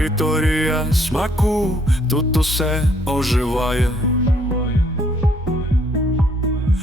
Територія смаку, тут усе оживає.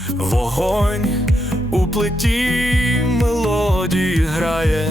Вогонь у плиті мелодії грає.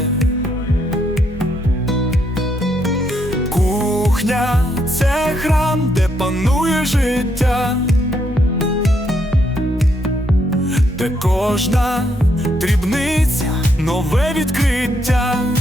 Кухня це храм, де панує життя, де кожна дрібниця нове відкриття.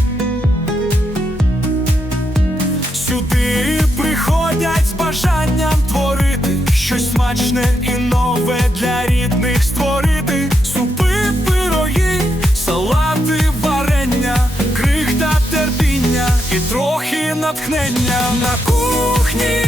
Сюди приходять з бажанням творити щось смачне і нове для рідних створити. Супи, пироги, салати, варення, крихта терпіння і трохи натхнення на кухні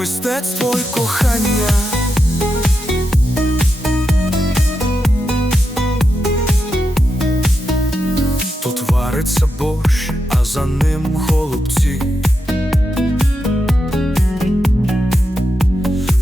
мистецтво й кохання. Тут вариться борщ, а за ним голубці.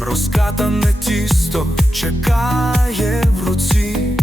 Розкатане тісто чекає в руці.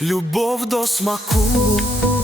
Любов до смаку.